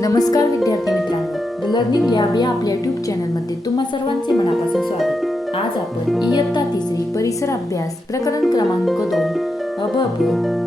नमस्कार विद्यार्थी मित्रांनो. द लर्निंग लॅब या आपल्या युट्यूब चॅनलमध्ये तुम्हा सर्वांचे मनापासून स्वागत. आज आपण इयत्ता तिसरी परिसर अभ्यास प्रकरण क्रमांक दोन अब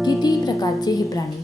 किती प्रकारचे हे प्राणी?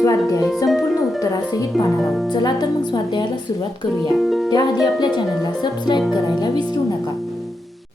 स्वाध्याय संपूर्ण उत्तरासहित पाहणार आहोत. चला तर मग स्वाध्यायाला सुरुवात करूया. त्याआधी आपल्या चॅनलला सबस्क्राईब करायला विसरू नका.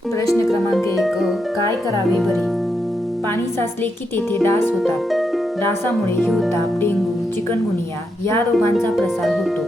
प्रश्न क्रमांक एक काय करावे बरे? पाणी साचले की तेथे डास होतात. डासामुळे हिवताप डेंग्यू चिकनगुनिया या रोगांचा प्रसार होतो.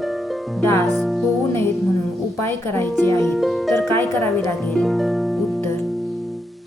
डास होऊ नयेत म्हणून उपाय करायचे आहेत. तर काय करावे लागेल? उत्तर.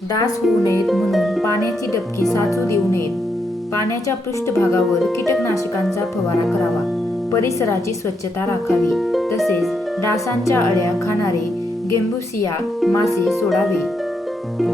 डास होऊ नयेत म्हणून पाण्याची डबकी साचू देऊ नयेत. पाण्याच्या पृष्ठभागावर कीटकनाशकांचा फवारा करावा. परिसराची स्वच्छता राखावी. तसेच डासांच्या अळ्या खाणारे गेंबुसिया मासे सोडावे.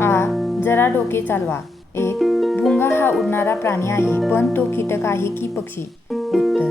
आ जरा डोके चालवा. एक भुंगा हा उडणारा प्राणी आहे पण तो कीटक आहे की पक्षी? उत्तर.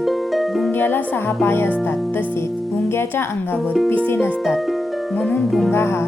भुंग्याला सहा पाय असतात तसेच भुंग्याच्या अंगावर पिसे नसतात. म्हणून भुंगा हा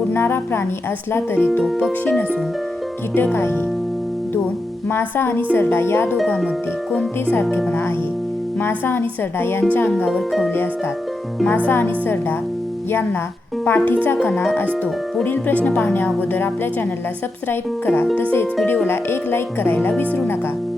उडणारा प्राणी असला तरी तो पक्षी नसून कीटक आहे. दोन. मासा आणि सरडा या दोघांमध्ये कोणते सारखेपणा आहे? मासा आणि सरडा यांच्या अंगावर खवले असतात. मासा आणि सरडा यांना पाठीचा कणा असतो. पुढील प्रश्न पाहण्या अगोदर आपल्या चॅनलला सबस्क्राईब करा. तसेच व्हिडिओला एक लाईक करायला विसरू नका.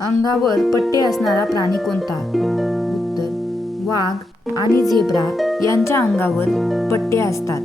अंगावर पट्टे असणारा प्राणी कोणता? उत्तर वाघ आणि झेब्रा यांच्या अंगावर पट्टे असतात.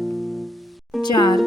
चार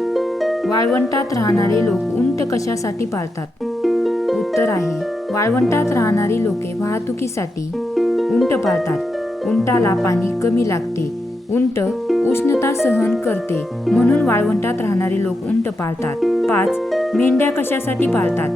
वाळवंटात राहणारे लोक उंट कशासाठी पाळतात? उत्तर आहे वाळवंटात राहणारी लोके वाहतुकीसाठी उंट पाळतात. उंटाला पाणी कमी लागते. उंट उष्णता सहन करते. म्हणून वाळवंटात राहणारे लोक उंट पाळतात. पाच मेंढ्या कशासाठी पाळतात?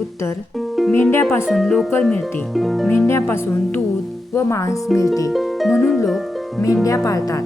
उत्तर मेंढ्यापासून लोकर मिळते. मेंढ्यापासून दूध व मांस मिळते. म्हणून लोक मेंढ्या पाळतात.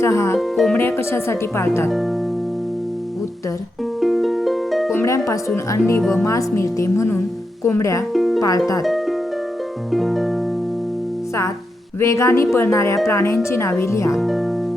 सहा कोंबड्या कशासाठी पाळतात? उत्तर कोंबड्यांपासून अंडी व मांस मिळते. म्हणून कोंबड्या पाळतात. सात वेगाने पळणाऱ्या प्राण्यांची नावे लिहा.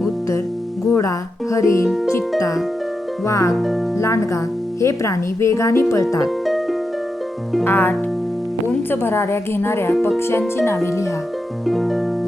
उत्तर घोडा हरिण चित्ता वाघ लांडगा हे प्राणी वेगाने पळतात. आठ उंच भराऱ्या घेणाऱ्या पक्ष्यांची नावे लिहा.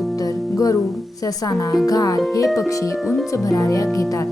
उत्तर गरुड ससाना घार हे पक्षी उंच भराऱ्या घेतात.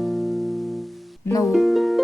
नऊ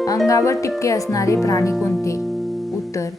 अंगावर टिपके असणारे प्राणी कोणते? उत्तर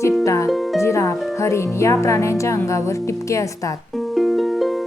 चित्ता जिराफ हरिण या प्राण्यांच्या अंगावर टिपके असतात.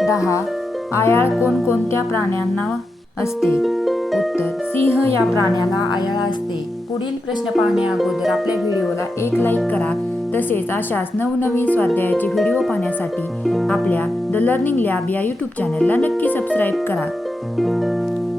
दहा. आयाळ कोणकोणत्या प्राण्यांना असते? उत्तर सिंह या प्राण्याला आयाळ असते. पुढील प्रश्न पाहण्या अगोदर आपल्या व्हिडिओला एक लाईक करा. तसेच अशाच नवनवीन स्वाध्यायाचे व्हिडिओ पाहण्यासाठी आपल्या द लर्निंग लॅब या यूट्यूब चॅनलला नक्की सबस्क्राईब करा.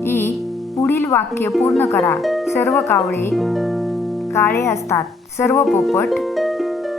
ई पुढील वाक्य पूर्ण करा. सर्व कावळे काळे असतात. सर्व पोपट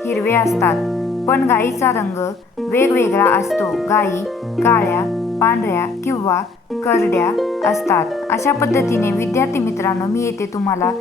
हिरवे असतात. पण गायीचा रंग वेगवेगळा असतो. गायी काळ्या पांढऱ्या किंवा करड्या असतात. अशा पद्धतीने विद्यार्थी मित्रांनो मी येथे तुम्हाला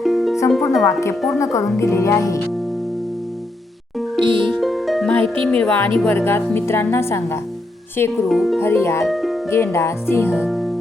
संपूर्ण वाक्य पूर्ण करून दिलेले आहे. ई. माहिती मिळवा आणि वर्गात मित्रांना सांगा. शेकरू हरियाल गेंडा सिंह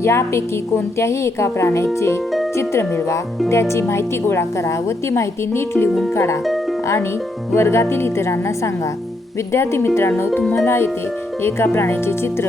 यापैकी कोणत्याही एका प्राण्याचे चित्र मिळवा. त्याची माहिती गोळा करा व ती माहिती नीट लिहून काढा आणि वर्गातील इतरांना सांगा. विद्यार्थी मित्रांनो तुम्हाला येथे एका प्राण्याचे चित्र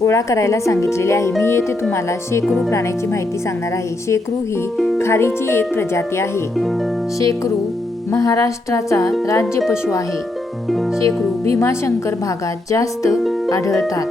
गोळा करायला सांगितलेले आहे. मी येथे तुम्हाला शेकरू प्राण्याची माहिती सांगणार आहे. शेकरू ही खारीची एक प्रजाती आहे. शेकरू महाराष्ट्राचा राज्य पशु आहे. शेकरू भीमाशंकर भागात जास्त आढळतात.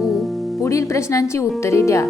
उ पुढील प्रश्नांची उत्तरे द्या.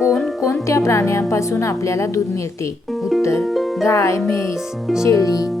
कोण कोणत्या प्राण्यापासून आपल्याला दूध मिळते? उत्तर गाय म्हैस शेळी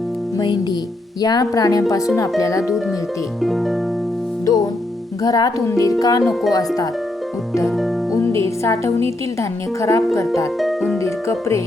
या प्राण्यांपासून आपल्याला दूध मिळते. दोन घरात उंदीर का नको असतात? उत्तर उंदीर साठवणीतील धान्य खराब करतात. उंदीर कपडे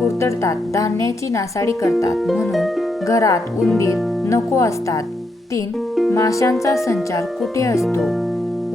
कुरतडतात धान्याची नासाडी करतात. म्हणून घरात उंदीर नको असतात. तीन माशांचा संचार कुठे असतो?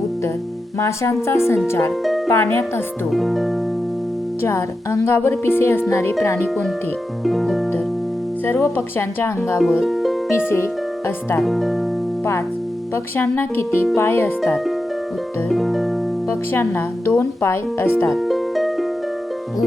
उत्तर माशांचा संचार पाण्यात असतो. चार अंगावर पिसे असणारे प्राणी कोणते? उत्तर सर्व पक्ष्यांच्या अंगावर पिसे असतात. पाच पक्ष्यांना किती पाय असतात? उत्तर पक्ष्यांना दोन पाय असतात. उ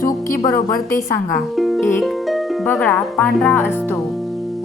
चूक की बरोबर ते सांगा. एक बगळा पांढरा असतो.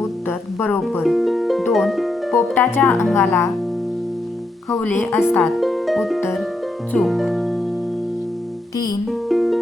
उत्तर बरोबर. दोन पोपटाच्या अंगाला खवले असतात. उत्तर चूक. तीन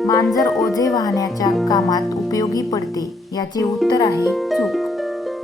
मांजर ओझे वाहण्याच्या कामात उपयोगी पडते. याचे उत्तर आहे चूक.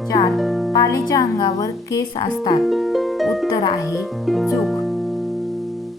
चार. पालीच्या अंगावर केस असतात. उत्तर आहे चूक.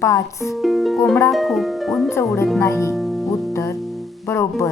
पाच. कोंबडा खूप उंच उडत नाही. उत्तर बरोबर.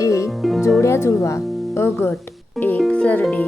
ए. जोड्या जुळवा. अ गट. एक. सरडे.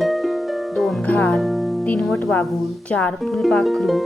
दोन. घार तीनवट वाघूळ चार. फुलपाखरू.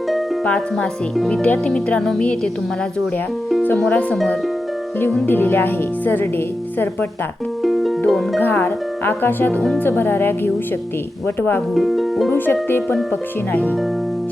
पाच. मासे. विद्यार्थी मित्रांनो मी येथे तुम्हाला जोड्या समोरासमोर लिहून दिलेले आहे. सरडे. सरपटतात दोन घार आकाशात उंच भराऱ्या घेऊ शकते वटवाघूळ उडू शकते पण पक्षी नाही.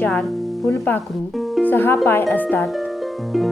चार फुलपाखरू सहा पाय असतात.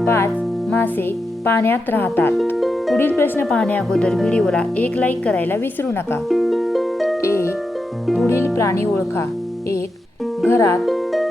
पाच मासे पाण्यात राहतात. पुढील प्रश्न पाहण्या अगोदर व्हिडिओला एक लाईक करायला विसरू नका. ए पुढील प्राणी ओळखा. एक घरात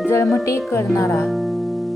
जळमटे करणारा.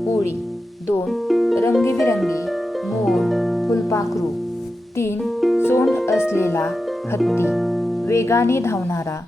कोळी दोन रंगीबिरंगी. मोर फुलपाखरू. तीन सोंड असलेला हत्ती वेगाने धावणारा.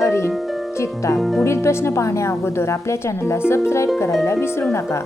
हरिण चित्ता पुढील प्रश्न पाहण्या अगोदर आपल्या चॅनलला सबस्क्राईब करायला विसरू नका.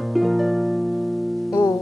ओ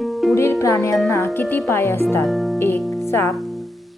पुढील प्राण्यांना किती पाय असतात? एक साप.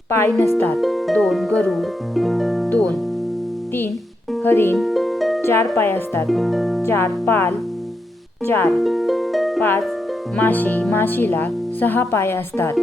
पाय नसतात. दोन गरुड. दोन तीन हरिण. चार पाय असतात. चार पाल. चार पाच माशी. माशीला सहा पाय असतात.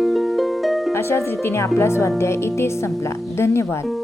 अशाच रीतीने आपला स्वाध्याय इथेच संपला. धन्यवाद.